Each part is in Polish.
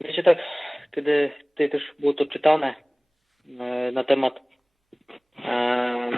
Wiecie, tak, kiedy tutaj też było to czytane e, na temat e,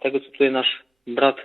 tego, co tutaj nasz brat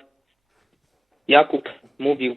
Jakub mówił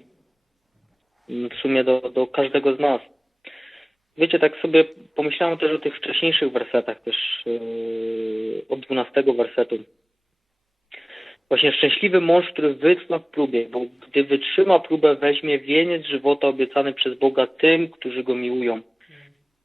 m, w sumie do, do każdego z nas. Wiecie, tak sobie pomyślałem też o tych wcześniejszych wersetach, też e, od 12 wersetu. Właśnie szczęśliwy mąż, który wytrwa w próbie, bo gdy wytrzyma próbę, weźmie wieniec żywota obiecany przez Boga tym, którzy go miłują.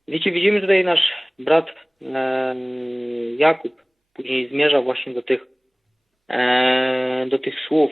Wiecie, widzimy tutaj nasz brat e, Jakub później zmierza właśnie do tych e, do tych słów,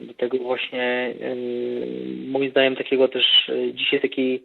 do tego właśnie e, moim zdaniem takiego też e, dzisiaj takiej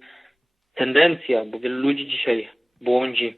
tendencja, bo wielu ludzi dzisiaj błądzi.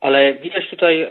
Ale widać tutaj e,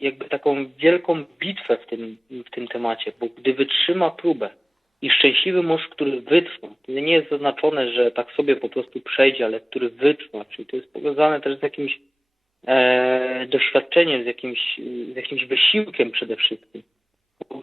jakby taką wielką bitwę w tym, w tym temacie, bo gdy wytrzyma próbę i szczęśliwy mąż, który wytrwa, to nie jest zaznaczone, że tak sobie po prostu przejdzie, ale który wytrwa, czyli to jest powiązane też z jakimś e, doświadczeniem, z jakimś, z jakimś wysiłkiem przede wszystkim.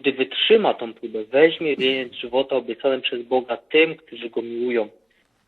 Gdy wytrzyma tą próbę, weźmie wieniec żywota obiecany przez Boga tym, którzy go miłują.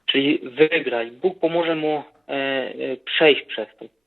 Czyli wygra i Bóg pomoże mu e, e, przejść przez to.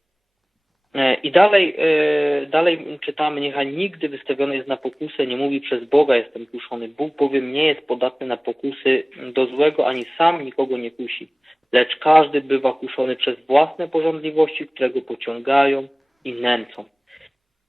E, I dalej, e, dalej czytamy, niechaj nigdy wystawiony jest na pokusę, nie mówi przez Boga jestem kuszony. Bóg bowiem nie jest podatny na pokusy do złego, ani sam nikogo nie kusi. Lecz każdy bywa kuszony przez własne porządliwości, które go pociągają i nęcą.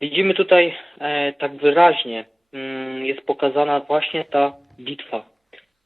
Widzimy tutaj e, tak wyraźnie mm, jest pokazana właśnie ta bitwa.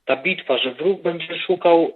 Ta bitwa, że wróg będzie szukał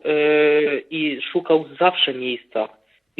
i szukał zawsze miejsca,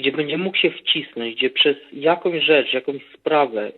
gdzie będzie mógł się wcisnąć, gdzie przez jakąś rzecz, jakąś sprawę e,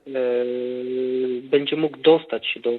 będzie mógł dostać się do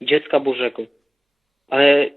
dziecka Bożego. Ale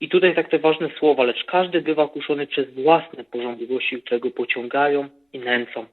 i tutaj tak te ważne słowa, lecz każdy bywa kuszony przez własne porządliwości, które go pociągają i nęcą.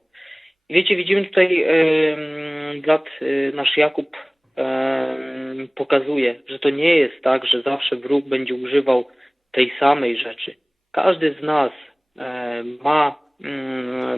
I wiecie, widzimy tutaj e, brat e, nasz Jakub pokazuje, że to nie jest tak, że zawsze wróg będzie używał tej samej rzeczy. Każdy z nas e, ma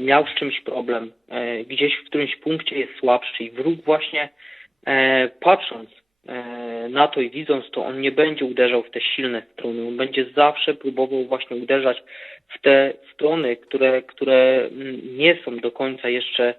miał z czymś problem, e, gdzieś w którymś punkcie jest słabszy i wróg właśnie e, patrząc e, na to i widząc to, on nie będzie uderzał w te silne strony, on będzie zawsze próbował właśnie uderzać w te strony, które, które mm, nie są do końca jeszcze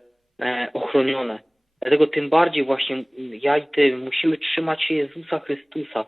ochronione. Dlatego tym bardziej właśnie ja i ty musimy trzymać się Jezusa Chrystusa.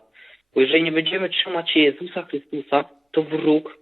Bo jeżeli nie będziemy trzymać się Jezusa Chrystusa, to wróg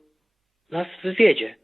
nas wywiedzie.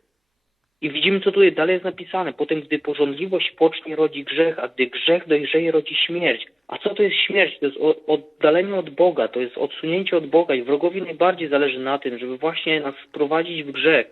I widzimy, co tutaj dalej jest napisane. Potem, gdy porządliwość pocznie, rodzi grzech, a gdy grzech dojrzeje, rodzi śmierć. A co to jest śmierć? To jest oddalenie od Boga, to jest odsunięcie od Boga i wrogowi najbardziej zależy na tym, żeby właśnie nas wprowadzić w grzech,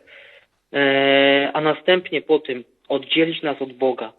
e, a następnie po tym oddzielić nas od Boga.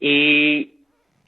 I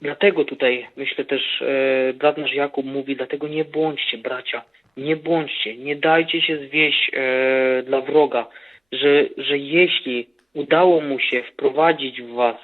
dlatego tutaj, myślę też, e, brat nasz Jakub mówi, dlatego nie bądźcie, bracia, nie bądźcie, nie dajcie się zwieść e, dla wroga, że, że jeśli udało mu się wprowadzić w was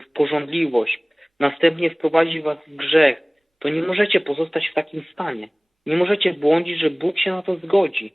w porządliwość, następnie wprowadzić was w grzech, to nie możecie pozostać w takim stanie. Nie możecie błądzić, że Bóg się na to zgodzi.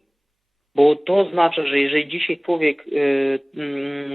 Bo to oznacza, że jeżeli dzisiaj człowiek y,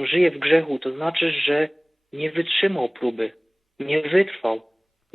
żyje w grzechu, to znaczy, że nie wytrzymał próby, nie wytrwał.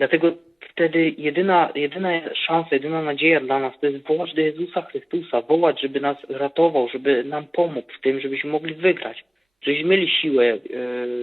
Dlatego wtedy jedyna, jedyna szansa, jedyna nadzieja dla nas to jest wołać do Jezusa Chrystusa, wołać, żeby nas ratował, żeby nam pomógł w tym, żebyśmy mogli wygrać, żebyśmy mieli siłę e,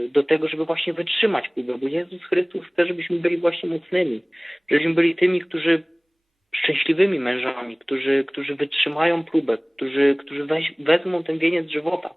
do tego, żeby właśnie wytrzymać próbę, bo Jezus Chrystus chce, żebyśmy byli właśnie mocnymi, żebyśmy byli tymi, którzy szczęśliwymi mężami, którzy, którzy wytrzymają próbę, którzy, którzy weź, wezmą ten wieniec żywota.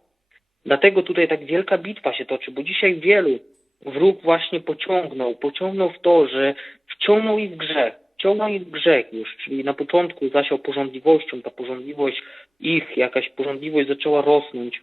Dlatego tutaj tak wielka bitwa się toczy, bo dzisiaj wielu wróg właśnie pociągnął, pociągnął w to, że wciągnął ich w grzech, wciągnął ich w grzech już, czyli na początku zasiał porządliwością, ta porządliwość ich, jakaś porządliwość zaczęła rosnąć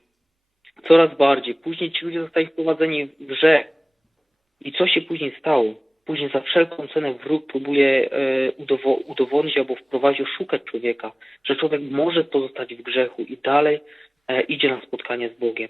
coraz bardziej. Później ci ludzie zostali wprowadzeni w grzech. I co się później stało? Później za wszelką cenę wróg próbuje e, udowo- udowodnić albo wprowadzić, oszukać człowieka, że człowiek może pozostać w grzechu i dalej e, idzie na spotkanie z Bogiem.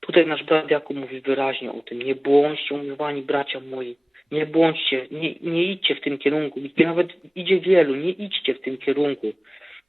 Tutaj nasz brat Jakub mówi wyraźnie o tym. Nie błądźcie, umiłowani bracia moi. Nie błądźcie, nie, nie idźcie w tym kierunku. Gdzie nawet idzie wielu, nie idźcie w tym kierunku.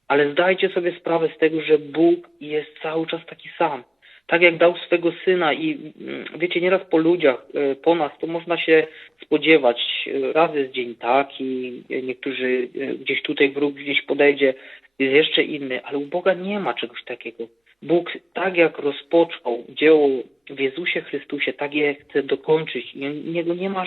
Ale zdajcie sobie sprawę z tego, że Bóg jest cały czas taki sam. Tak jak dał swego syna i mm, wiecie, nieraz po ludziach, e, po nas, to można się spodziewać. Raz jest dzień taki, niektórzy e, gdzieś tutaj wróg gdzieś podejdzie, jest jeszcze inny, ale u Boga nie ma czegoś takiego. Bóg tak jak rozpoczął dzieło w Jezusie Chrystusie, tak je chce dokończyć. Niego nie ma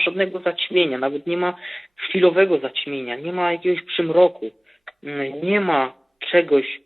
żadnego zaćmienia, nawet nie ma chwilowego zaćmienia, nie ma jakiegoś przymroku, nie ma czegoś,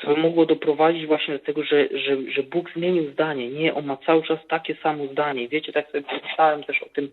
co by mogło doprowadzić właśnie do tego, że, że, że Bóg zmienił zdanie. Nie, On ma cały czas takie samo zdanie. Wiecie, tak sobie pomyślałem też o tym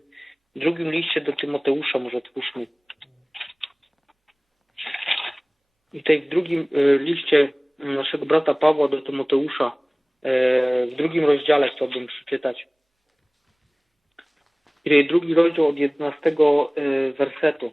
drugim liście do Tymoteusza, może otwórzmy. I tutaj w drugim e, liście naszego brata Pawła do Tymoteusza, e, w drugim rozdziale chciałbym przeczytać. Drugi rozdział od 11 e, wersetu.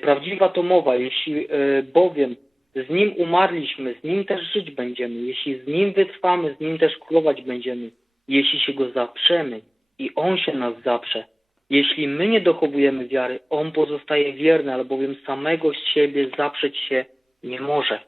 Prawdziwa to mowa, jeśli bowiem z Nim umarliśmy, z Nim też żyć będziemy. Jeśli z Nim wytrwamy, z Nim też królować będziemy. Jeśli się Go zaprzemy i On się nas zaprze, jeśli my nie dochowujemy wiary, on pozostaje wierny, albowiem samego siebie zaprzeć się nie może.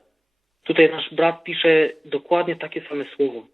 Tutaj nasz brat pisze dokładnie takie same słowo,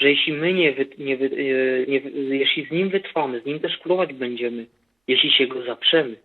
że jeśli my nie, wy, nie, wy, e, nie, jeśli z nim wytrwamy, z nim też królować będziemy, jeśli się go zaprzemy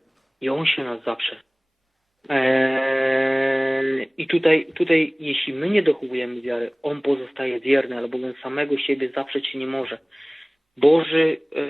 i on się nas zaprze. Eee, I tutaj, tutaj, jeśli my nie dochowujemy wiary, on pozostaje wierny, albowiem samego siebie zaprzeć się nie może. Boży e,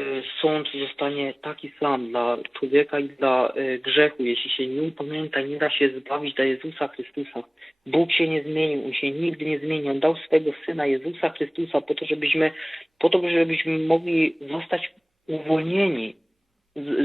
sąd zostanie taki sam dla człowieka i dla e, grzechu. Jeśli się nie upamięta, nie da się zbawić dla Jezusa Chrystusa. Bóg się nie zmienił, On się nigdy nie zmienił. On dał swego Syna Jezusa Chrystusa po to, żebyśmy, po to, żebyśmy mogli zostać uwolnieni,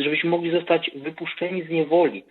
żebyśmy mogli zostać wypuszczeni z niewoli.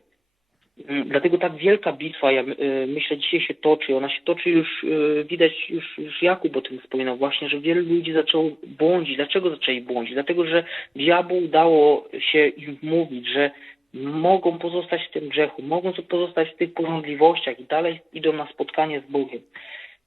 Mm, dlatego tak wielka bitwa, ja y, myślę, dzisiaj się toczy. Ona się toczy już, y, widać już, już Jakub o tym wspominał właśnie, że wielu ludzi zaczęło błądzić. Dlaczego zaczęli błądzić? Dlatego, że diabłu udało się im mówić, że mogą pozostać w tym grzechu, mogą pozostać w tych porządliwościach i dalej idą na spotkanie z Bogiem.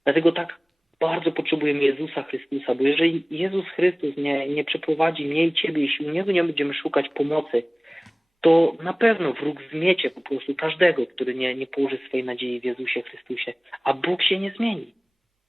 Dlatego tak bardzo potrzebujemy Jezusa Chrystusa, bo jeżeli Jezus Chrystus nie, nie przeprowadzi mnie i Ciebie, jeśli u Niego nie będziemy szukać pomocy, to na pewno wróg zmiecie po prostu każdego, który nie, nie położy swojej nadziei w Jezusie Chrystusie. A Bóg się nie zmieni.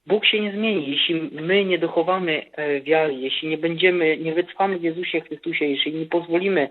Bóg się nie zmieni. Jeśli my nie dochowamy e, wiary, jeśli nie będziemy, nie wytrwamy w Jezusie Chrystusie, jeśli nie pozwolimy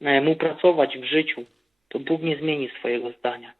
e, Mu pracować w życiu, to Bóg nie zmieni swojego zdania.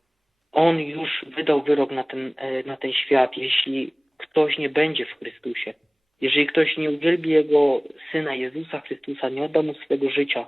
On już wydał wyrok na ten, e, na ten świat. Jeśli ktoś nie będzie w Chrystusie, jeżeli ktoś nie uwielbi Jego Syna Jezusa Chrystusa, nie odda Mu swego życia,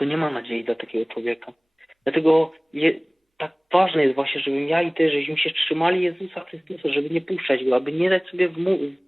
to nie ma nadziei dla takiego człowieka. Dlatego je, tak ważne jest właśnie, żebym ja i ty, żebyśmy się trzymali Jezusa Chrystusa, żeby nie puszczać Go, aby nie dać sobie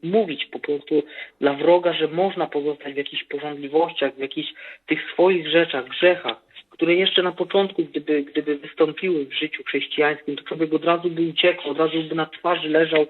wmówić po prostu dla wroga, że można pozostać w jakichś porządliwościach, w jakichś tych swoich rzeczach, grzechach, które jeszcze na początku, gdyby, gdyby wystąpiły w życiu chrześcijańskim, to człowiek od razu by uciekł, od razu by na twarzy leżał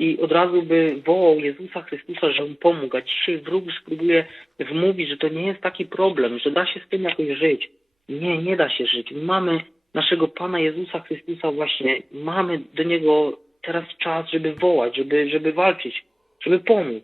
i od razu by wołał Jezusa Chrystusa, że mu pomógł. A dzisiaj wróg spróbuje wmówić, że to nie jest taki problem, że da się z tym jakoś żyć. Nie, nie da się żyć. Mamy naszego Pana Jezusa Chrystusa właśnie, mamy do Niego teraz czas, żeby wołać, żeby, żeby walczyć, żeby pomóc.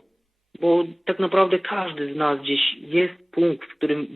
Bo tak naprawdę każdy z nas gdzieś jest punkt, w którym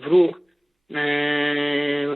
wróg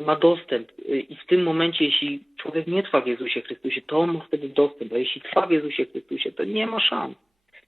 ma dostęp. I w tym momencie, jeśli człowiek nie trwa w Jezusie Chrystusie, to on ma wtedy dostęp, a jeśli trwa w Jezusie Chrystusie, to nie ma szans.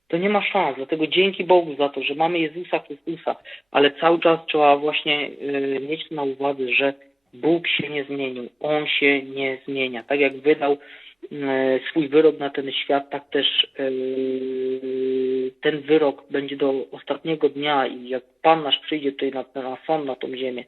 To nie ma szans, dlatego dzięki Bogu za to, że mamy Jezusa Chrystusa, ale cały czas trzeba właśnie e, mieć na uwadze, że Bóg się nie zmienił, On się nie zmienia. Tak jak wydał e, swój wyrok na ten świat, tak też ten wyrok będzie do ostatniego dnia i jak Pan nasz przyjdzie tutaj na, na sąd, na tą ziemię,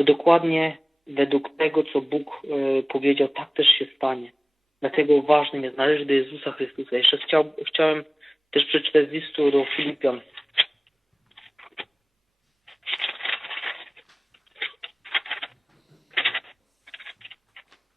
to dokładnie według tego, co Bóg e, powiedział, tak też się stanie. Dlatego ważnym jest, należy do Jezusa Chrystusa. Jeszcze chciał, chciałem też przeczytać listu do Filipian.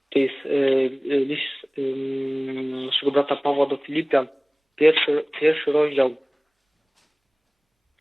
To jest e, e, list naszego brata Pawła do Filipian, pierwszy, pierwszy rozdział,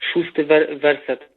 szósty werset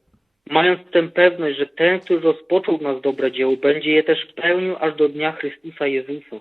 mając tę pewność, że ten, który rozpoczął w nas dobre dzieło, będzie je też pełnił aż do dnia Chrystusa Jezusa.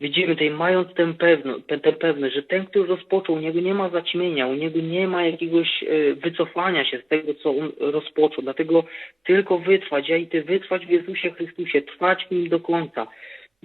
Widzimy tutaj, mając tę, pewno, pewność, że ten, który rozpoczął, u niego nie ma zaćmienia, u niego nie ma jakiegoś e, wycofania się z tego, co on rozpoczął. Dlatego tylko wytrwać, ja i ty wytrwać w Jezusie Chrystusie, trwać w nim do końca.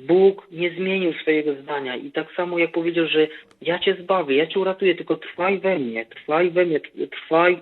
Bóg nie zmienił swojego zdania i tak samo jak powiedział, że ja cię zbawię, ja cię uratuję, tylko trwaj we mnie, trwaj we mnie, trwaj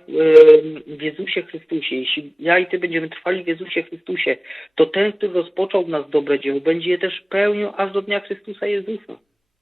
w Jezusie Chrystusie. Jeśli ja i ty będziemy trwali w Jezusie Chrystusie, to ten, który rozpoczął w nas dobre dzieło, będzie je też pełnił aż do dnia Chrystusa Jezusa.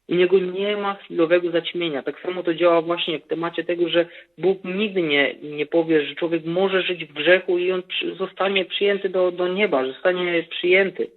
U niego nie ma chwilowego zaćmienia. Tak samo to działa właśnie w temacie tego, że Bóg nigdy nie, nie powie, że człowiek może żyć w grzechu i on zostanie przyjęty do, do nieba, zostanie przyjęty.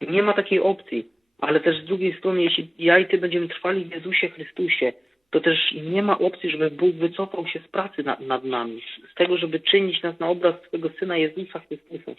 Nie ma takiej opcji. Ale też z drugiej strony, jeśli ja i ty będziemy trwali w Jezusie Chrystusie, to też nie ma opcji, żeby Bóg wycofał się z pracy nad, nad nami, z tego, żeby czynić nas na obraz swego Syna Jezusa Chrystusa.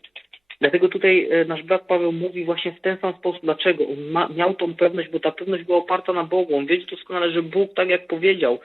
Dlatego tutaj e, nasz brat Paweł mówi właśnie w ten sam sposób, dlaczego on ma, miał tą pewność, bo ta pewność była oparta na Bogu. On wiedział doskonale, że Bóg, tak jak powiedział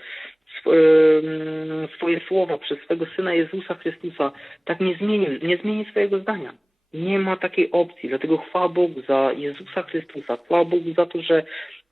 sw, em, swoje słowa przez swego Syna Jezusa Chrystusa, tak nie zmienił, nie zmieni swojego zdania. Nie ma takiej opcji, dlatego chwała Bogu za Jezusa Chrystusa, chwała Bogu za to, że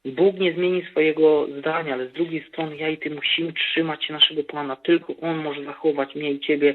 Bóg nie zmieni swojego zdania, ale z drugiej strony ja i ty musimy trzymać się naszego Pana. Tylko On może zachować mnie i ciebie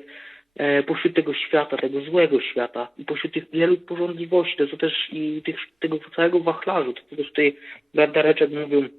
e, pośród tego świata, tego złego świata i pośród tych wielu porządliwości, to, to też i tych, tego całego wachlarzu, to też tutaj brat Dareczek mówił,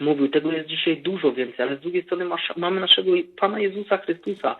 mówił, tego jest dzisiaj dużo więcej, ale z drugiej strony masz, mamy naszego Pana Jezusa Chrystusa.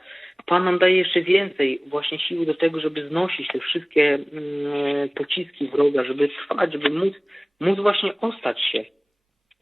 Pan nam daje jeszcze więcej właśnie siły do tego, żeby znosić te wszystkie mm, pociski wroga, żeby trwać, żeby móc, móc właśnie ostać się.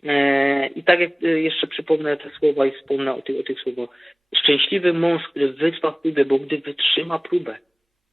E, I tak jak e, jeszcze przypomnę te słowa i wspomnę o tych, o tych słowach. Szczęśliwy mąż, który wytrwa w próbie, bo gdy wytrzyma próbę,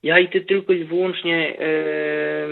ja i ty tylko i wyłącznie e,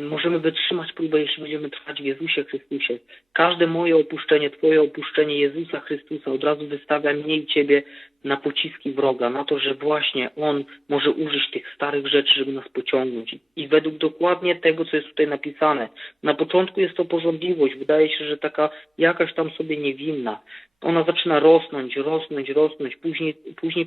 możemy wytrzymać próbę, jeśli będziemy trwać w Jezusie Chrystusie. Każde moje opuszczenie, twoje opuszczenie Jezusa Chrystusa od razu wystawia mnie i ciebie na pociski wroga, na to, że właśnie On może użyć tych starych rzeczy, żeby nas pociągnąć. I według dokładnie tego, co jest tutaj napisane. Na początku jest to porządliwość, wydaje się, że taka jakaś tam sobie niewinna. Ona zaczyna rosnąć, rosnąć, rosnąć, później, później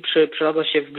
prze, przeradza się w,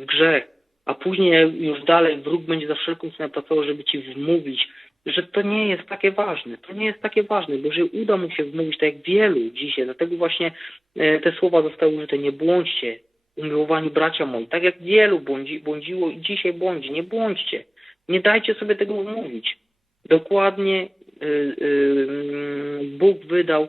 w grzech, a później już dalej wróg będzie za wszelką cenę pracował, żeby ci wmówić, że to nie jest takie ważne. To nie jest takie ważne, bo że uda mu się wmówić, tak jak wielu dzisiaj, dlatego właśnie e, te słowa zostały użyte, nie błądźcie, umiłowani bracia moi, tak jak wielu błądzi, błądziło i dzisiaj błądzi, nie błądźcie, nie dajcie sobie tego wmówić. Dokładnie y, y, Bóg wydał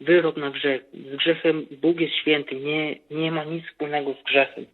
wyrok na grzech. Z grzechem Bóg jest święty, nie, nie ma nic wspólnego z grzechem.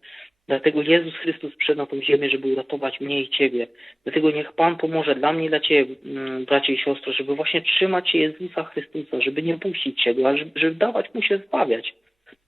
Dlatego Jezus Chrystus przyszedł na tą ziemię, żeby uratować mnie i Ciebie. Dlatego niech Pan pomoże dla mnie i dla Ciebie, mm, bracie i siostry, żeby właśnie trzymać się Jezusa Chrystusa, żeby nie puścić się Go, żeby, żeby dawać Mu się zbawiać.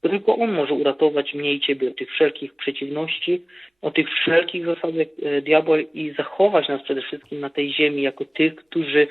To tylko On może uratować mnie i Ciebie od tych wszelkich przeciwności, od tych wszelkich zasadek e, diabła i zachować nas przede wszystkim na tej ziemi jako tych, którzy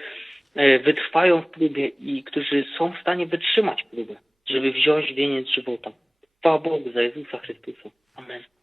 e, wytrwają w próbie i którzy są w stanie wytrzymać próbę, żeby wziąć wieniec żywota. Chwała Bogu za Jezusa Chrystusa. Amen.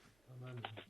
Amen.